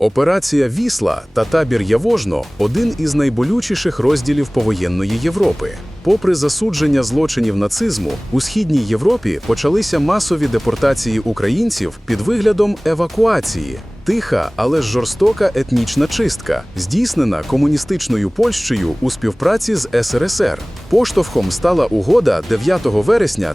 Операція Вісла та табір Явожно один із найболючіших розділів повоєнної Європи. Попри засудження злочинів нацизму, у східній Європі почалися масові депортації українців під виглядом евакуації. Тиха, але ж жорстока етнічна чистка, здійснена комуністичною Польщею у співпраці з СРСР. Поштовхом стала угода 9 вересня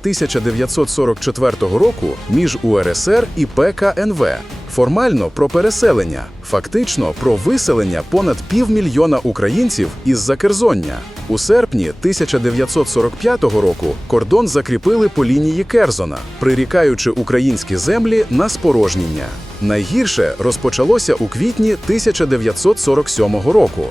1944 року між УРСР і ПКНВ. Формально про переселення, фактично про виселення понад півмільйона українців із Закерзоння. У серпні 1945 року кордон закріпили по лінії Керзона, прирікаючи українські землі на спорожніння. Найгірше розпочалося у квітні 1947 року.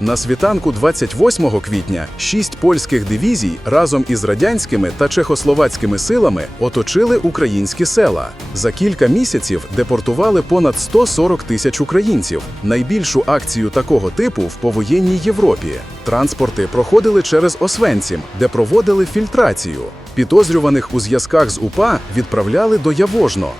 На світанку 28 квітня шість польських дивізій разом із радянськими та чехословацькими силами оточили українські села. За кілька місяців депортували понад 140 тисяч українців, найбільшу акцію такого типу в повоєнній Європі. Транспорти проходили через Освенцім, де проводили фільтрацію. Підозрюваних у зв'язках з УПА відправляли до Явожно,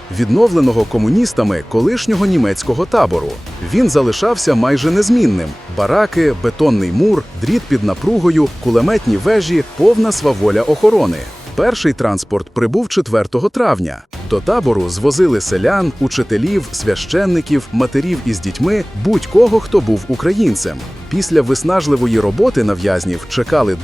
відновленого комуністами колишнього німецького табору. Він залишався майже незмінним: бараки, бетонний мур, дріт під напругою, кулеметні вежі, повна сваволя охорони. Перший транспорт прибув 4 травня. До табору звозили селян, учителів, священників, матерів із дітьми, будь-кого, хто був українцем. Після виснажливої роботи на в'язнів чекали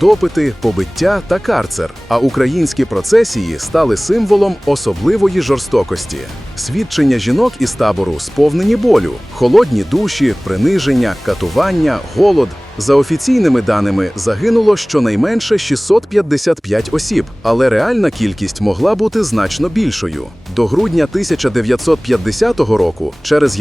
допити, побиття та карцер, а українські процесії стали символом особливої жорстокості. Свідчення жінок із табору сповнені болю, холодні душі, приниження, катування, голод. За офіційними даними загинуло щонайменше 655 осіб, але реальна кількість могла бути значно більшою. До грудня 1950 року через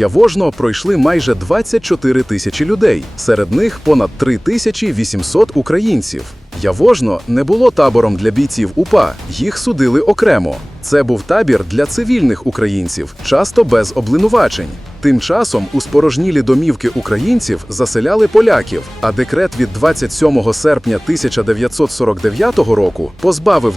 Явожно пройшли майже 24 тисячі людей, серед них понад 3800 українців. Явожно не було табором для бійців УПА, їх судили окремо. Це був табір для цивільних українців, часто без обвинувачень. Тим часом у спорожнілі домівки українців заселяли поляків, а декрет від 27 серпня 1949 року позбавив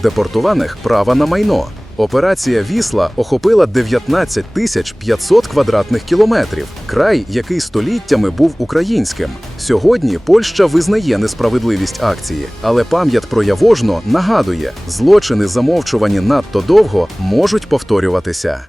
депортованих права на майно. Операція Вісла охопила 19 тисяч 500 квадратних кілометрів, край, який століттями був українським. Сьогодні Польща визнає несправедливість акції, але пам'ять про Явожно нагадує, злочини, замовчувані надто довго, можуть повторюватися.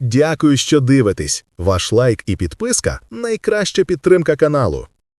Дякую, що дивитесь. Ваш лайк і підписка найкраща підтримка каналу.